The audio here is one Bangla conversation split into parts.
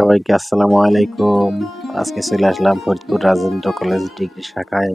সবাইকে আসসালামু আলাইকুম। আজকে চলে আসলাম ফরিদপুর রাজেন্দ্র কলেজ ডিগ্রি শাখায়।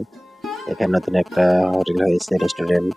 এখানে নতুন একটা হোটেল হয়েছে রেস্টুরেন্ট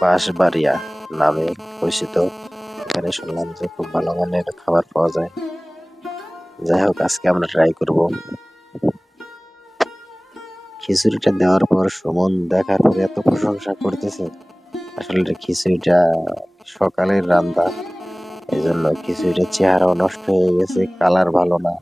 বাঁশবাড়িয়া নামে পরিচিত। এখানে শুনলাম যে খুব ভালো মানের খাবার পাওয়া যায়। যাই হোক, আজকে আমরা ট্রাই করব। খিচুড়িটা দেওয়ার পর সুমন দেখার পরে এত প্রশংসা করতেছে। আসলে খিচুড়িটা সকালের রান্না। এই জন্য এটা চেহারাও নষ্ট হয়ে গেছে কালার ভালো না।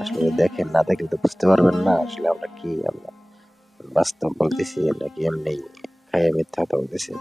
আসলে দেখেন না, দেখলে তো বুঝতে পারবেন না আসলে আমরা কি, আমরা বাস্তব বলতেছি নাকি এমনি খাইয়ে মিথ্যা বলতেছি।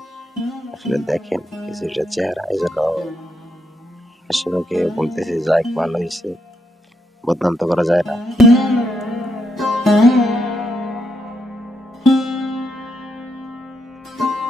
আসলে দেখেন কিছু এটা চেহারা এই জন্য আসলে বলতেছি যাই ভালো হয়েছে, বদনাম তো করা যায় না।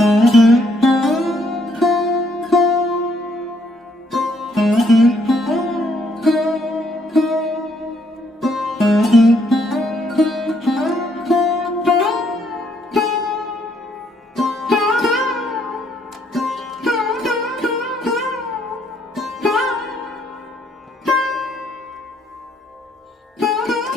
Mm-hmm.